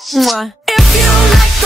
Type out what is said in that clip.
Mwah. If you like